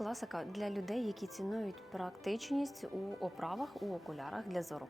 класика для людей, які цінують практичність у оправах у окулярах для зору.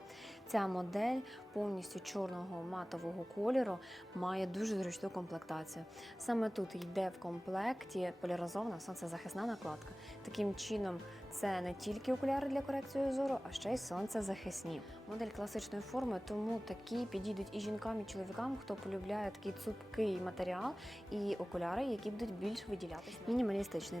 Ця модель повністю чорного матового кольору має дуже зручну комплектацію. Саме тут йде в комплекті поляризована сонцезахисна накладка. Таким чином, це не тільки окуляри для корекції зору, а ще й сонцезахисні. Модель класичної форми, тому такі підійдуть і жінкам, і чоловікам, хто полюбляє такий цупкий матеріал і окуляри, які будуть більш виділятися. Мінімалістичний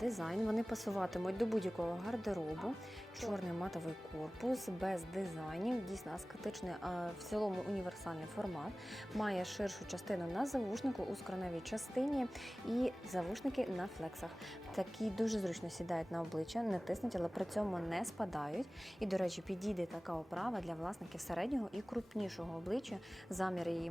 дизайн. Вони пасуватимуть до будь-якого гардеробу. Чорний матовий корпус без дизайнів, дійсно аскетичний, а в цілому універсальний формат. Має ширшу частину на завушнику у скроневій частині і завушники на флексах. Такі дуже зручно сідають на обличчя, не тиснуть, але при цьому не спадають. І, до речі, підійде така оправа для власників середнього і крупнішого обличчя. Замір її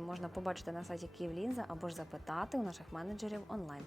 можна побачити на сайті Київлінза або ж запитати у наших менеджерів онлайн.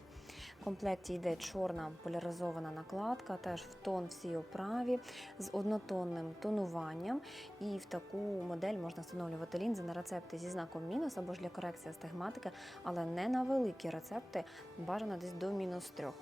В комплекті йде чорна поляризована накладка, теж в тон всій оправі з однотонним тонуванням. І в таку модель можна встановлювати лінзи на рецепти зі знаком мінус або ж для корекції астигматики, але не на великі рецепти, бажано десь до мінус трьох.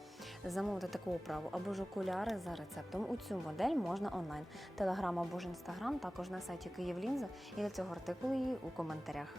Замовити таку оправу або ж окуляри за рецептом. У цю модель можна онлайн. Телеграм або ж інстаграм, також на сайті Київлінза і для цього артикулу її у коментарях.